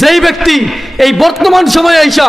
যেই ব্যক্তি এই বর্তমান সময়ে আইসা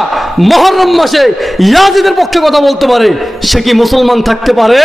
মহরম মাসে ইয়াজিদের পক্ষে কথা বলতে পারে সে কি মুসলমান থাকতে পারে?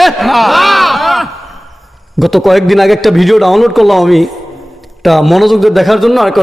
গত কয়েকদিন আগে একটা ভিডিও ডাউনলোড করলাম আমি। তা মনোযোগ দিয়ে দেখার জন্য আর একটা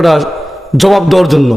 জবাব দেওয়ার জন্য।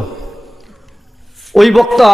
ওই বক্তা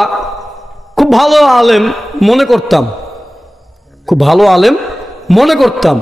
খুব ভালো আলেম মনে করতাম। খুব ভালো আলেম মনে করতাম।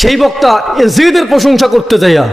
সেই বক্তা এজিদের প্রশংসা করতে যাইয়া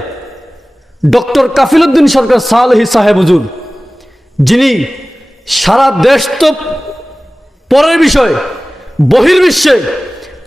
ডক্টর কাফিলুদ্দিন সরকার সালেহি সাহেব হুজুর যিনি সারা দেশ তো পরের বিষয় বহির্বিশ্বে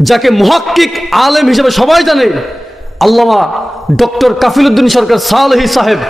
যাকে মহাক্কিক আলেম হিসেবে সবাই জানে আল্লামা ডক্টর কাফিলুদ্দিন সরকার সালেহি সাহেব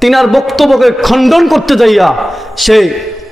তিনার বক্তব্যকে খণ্ডন করতে যাইয়া সে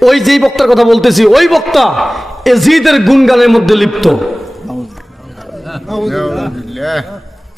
ওই যেই বক্তার কথা বলতেছি ওই বক্তা এজিদের গুণগানের মধ্যে লিপ্ত।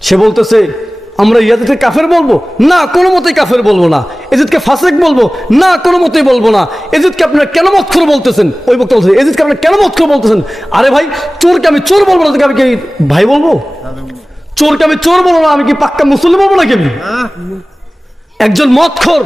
সে বলতেছে আমরা ইয়াজিদকে কাফের বলব? না, কোনো মতেই কাফের বলব না। এজিদকে ফাসেক বলব? না, কোনো মতেই বলব না। এজিদকে আপনারা কেন মৎখর বলতেছেন? ওই বক্তা বলছে এজিদকে আপনারা কেন মৎখর বলতেছেন? আরে ভাই, চোরকে আমি চোর বলব না আমি কি ভাই বলব? চোরকে আমি চোর বলব না, আমি কি পাক্কা মুসলিম বলব নাকি আমি? একজন মদখোর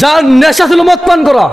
যার নেশা ছিল মদ পান করা।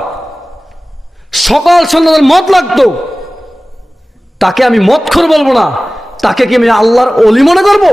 সকাল সন্ধ্যা তার মদ লাগতো। তাকে আমি মদখোর বলব না। তাকে কি আমি আল্লাহর অলি মনে করব?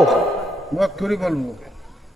করে বলব।